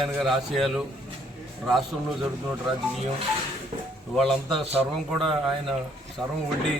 ఆశయాలు రాష్ట్రంలో జరుగుతున్న రాజకీయం వాళ్ళంతా సర్వం కూడా ఆయన సర్వం ఉండి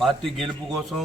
పార్టీ గెలుపు కోసం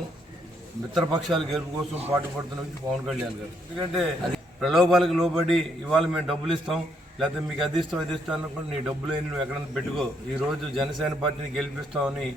మిత్రపక్షాల గెలుపు కోసం పాటుపడుతున్న వ్యక్తి పవన్ కళ్యాణ్ గారు. ఎందుకంటే అది ప్రలోభాలకు లోబడి ఇవాళ మేము డబ్బులు ఇస్తాం లేకపోతే మీకు అది ఇస్తాం అది ఇస్తాం అనుకుంటే నీ డబ్బులు అయిన నువ్వు ఎక్కడైనా పెట్టుకో. ఈ రోజు జనసేన పార్టీని గెలిపిస్తామని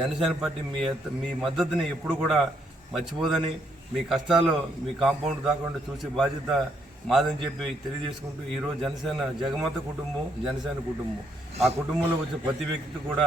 జనసేన పార్టీ మీ మీ మద్దతుని ఎప్పుడు కూడా మర్చిపోదని మీ కష్టాలు మీ కాంపౌండ్ దాకుండా చూసే బాధ్యత మాదని చెప్పి తెలియజేసుకుంటూ ఈరోజు జనసేన జగమత కుటుంబం జనసేన కుటుంబం. ఆ కుటుంబంలో వచ్చే ప్రతి వ్యక్తి కూడా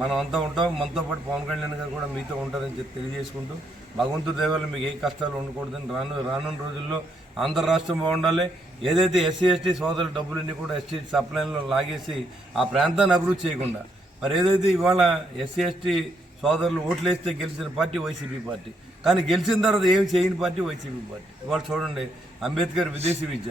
మనం అంతా ఉంటాం. మనతో పాటు పవన్ కళ్యాణ్ గారు కూడా మీతో ఉంటారని చెప్పి తెలియజేసుకుంటూ భగవంతుడి దేవాలయం మీకు ఏ కష్టాలు ఉండకూడదని రాను రానున్న రోజుల్లో ఆంధ్ర రాష్ట్రం బాగుండాలి. ఏదైతే ఎస్సీ ఎస్టీ సోదరుల డబ్బులన్నీ కూడా ఎస్టీ సప్లైన్లో లాగేసి ఆ ప్రాంతాన్ని అభివృద్ధి చేయకుండా మరి ఏదైతే ఇవాళ ఎస్సీ ఎస్టీ సోదరులు ఓట్లేస్తే గెలిచిన పార్టీ వైసీపీ పార్టీ కానీ గెలిచిన తర్వాత ఏం చేయని పార్టీ వైసీపీ పార్టీ. ఇవాళ చూడండి అంబేద్కర్ విదేశీ విద్య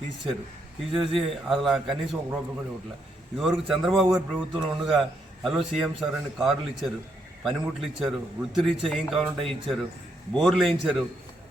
తీశారు. తీసేసి అసలు కనీసం ఒక రూపాయి కూడా ఇవ్వట్లే. ఇదివరకు చంద్రబాబు గారి ప్రభుత్వంలో ఉండగా హలో సీఎం సార్ అని కార్లు ఇచ్చారు. పనిముట్లు ఇచ్చారు. వృత్తిరీత్యా ఏం కావాలంటే ఇచ్చారు. బోర్లు వేయించారు.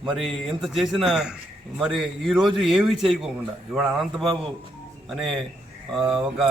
మరి ఇంత చేసిన మరి ఈరోజు ఏమీ చేయకోకుండా ఇవాళ అనంతబాబు అనే ఒక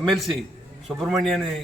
ఎమ్మెల్సీ సుబ్రహ్మణ్యాన్ని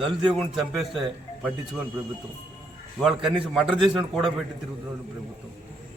దళిత యువకుని చంపేస్తే పట్టించుకొని ప్రభుత్వం. ఇవాళ కనీసం మటర్ చేసినట్టు కూడా పెట్టి తిరుగుతున్నాడు ప్రభుత్వం.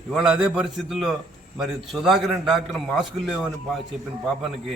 ఇవాళ అదే పరిస్థితుల్లో మరి సుధాకర్ డాక్టర్ మాస్కులు లేవని చెప్పిన పాపానికి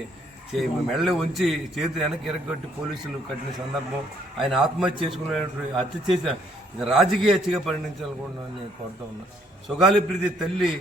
చే మెళ్ళ ఉంచి చేతి వెనక్కి ఎరగొట్టి పోలీసులు కట్టిన సందర్భం ఆయన ఆత్మహత్య చేసుకునేటువంటి హత్య చేసిన రాజకీయ హత్యగా పరిగణించాలనుకుంటున్నా నేను కోరుతా ఉన్నా. సుగాలి ప్రీతి తల్లి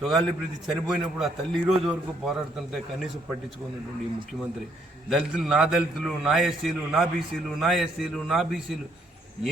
సుగాలి ప్రీతి చనిపోయినప్పుడు ఆ తల్లి ఈ రోజు వరకు పోరాడుతుంటే కనీసం పట్టించుకున్నటువంటి ఈ ముఖ్యమంత్రి. దళితులు నా దళితులు నా ఎస్సీలు నా బీసీలు నా ఎస్సీలు నా బీసీలు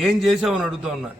ఏం చేసామని అడుగుతా ఉన్నా.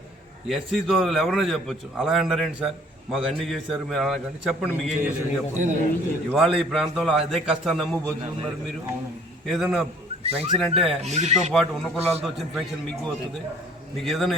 ఎస్సీతో ఎవరైనా చెప్పొచ్చు. అలా అంటారేంటి సార్? మాకు అన్ని చేశారు మీరు అనకండి చెప్పండి మీకు ఏం చేశారు చెప్పండి. ఇవాళ ఈ ప్రాంతంలో అదే కష్టాన్ని నమ్ము బతుకుతున్నారు మీరు. ఏదైనా పెన్షన్ అంటే మీతో పాటు ఉన్న కులాలతో వచ్చిన పెన్షన్ మీకు వస్తుంది. మీకు ఏదైనా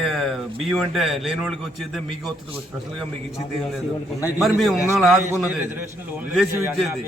బియ్యం అంటే లేని వాళ్ళకి వచ్చేది మీకు వస్తుంది స్పెషల్గా మీకు ఇచ్చేది ఏం లేదు. మరి మేము ఉన్న వాళ్ళు ఆదుకున్నది. విదేశీ ఇచ్చేది.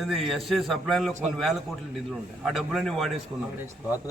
ఏంది ఎస్ఏ సప్లై లో కొన్ని వేల కోట్ల నిధులు ఉంటాయి. ఆ డబ్బులన్నీ వాడేసుకున్నాం.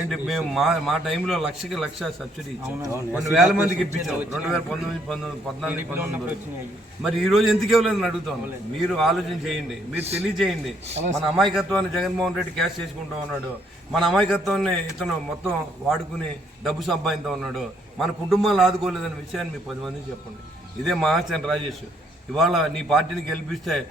ఏంటి మేము మా మా టైంలో లక్షకి లక్ష సబ్సిడీ ఇచ్చాం. కొన్ని వేల మందికి ఇప్పించాం. రెండు వేల పంతొమ్మిది పంతొమ్మిది పద్నాలుగు పంతొమ్మిది. మరి ఈ రోజు ఎందుకు ఇవ్వలేదని అడుగుతాం మీరు ఆలోచన చేయండి. మీరు తెలియజేయండి. మన అమాయకత్వాన్ని జగన్మోహన్ రెడ్డి క్యాష్ చేసుకుంటా ఉన్నాడు. మన అమాయకత్వాన్ని ఇతను మొత్తం వాడుకుని డబ్బు సంపాదింతా ఉన్నాడు. మన కుటుంబాలు ఆదుకోలేదనే విషయాన్ని మీ పది మందికి చెప్పండి. ఇదే మహాసేన రాజేష్. ఇవాళ నీ పార్టీని గెలిపిస్తే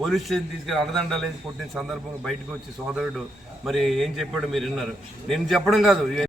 పోలీస్ స్టేషన్ తీసుకెళ్ళి అడదండాలేసి కొట్టిన సందర్భంలో బయటకు వచ్చి సోదరుడు మరి ఏం చెప్పాడో మీరు విన్నారు. నేను చెప్పడం కాదు.